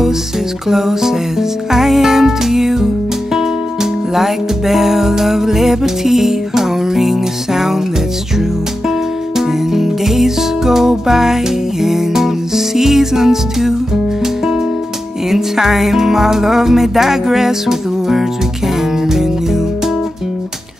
close, as close as I am to you. Like the bell of liberty, I'll ring a sound that's true. And days go by, and seasons too. In time, our love may digress with the words we can renew.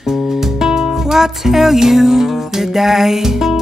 Oh, I tell you that I.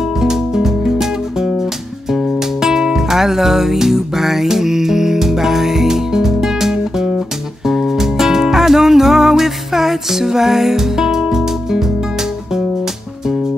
I love you by and by. And I don't know if I'd survive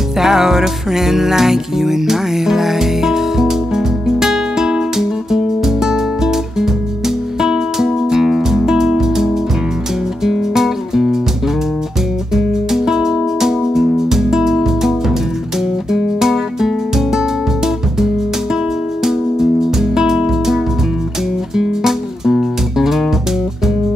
without a friend like you in my life.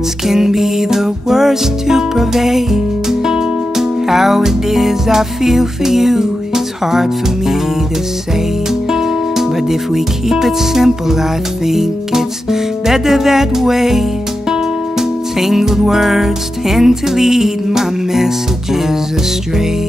Words can be the worst to purvey how it is I feel for you. It's hard for me to say. But if we keep it simple, I think it's better that way. Tangled words tend to lead my messages astray.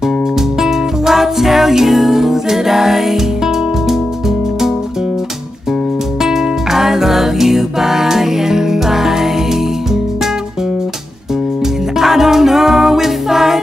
Oh, I'll tell you that I. I love you by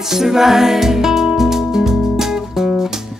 I'd survive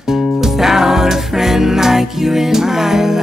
without a friend like you in my life.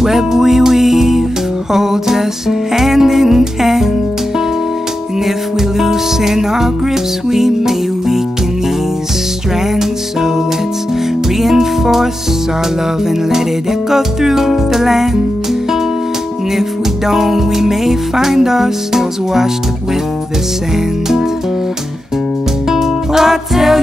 Web we weave holds us hand in hand. And if we loosen our grips, we may weaken these strands. So let's reinforce our love and let it echo through the land. And if we don't, we may find ourselves washed up with the sand. Oh, I'll tell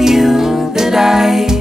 you that I.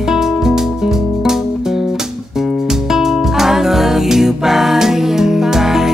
you by and by.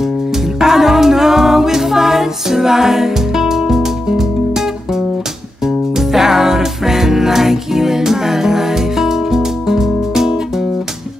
And I don't know if I'd survive without a friend like you in my life.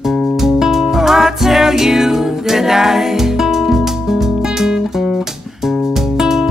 Oh, I'll tell you that I.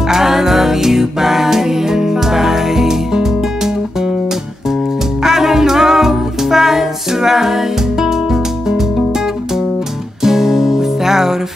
I love you by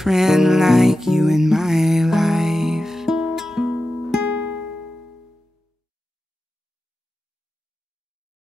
friend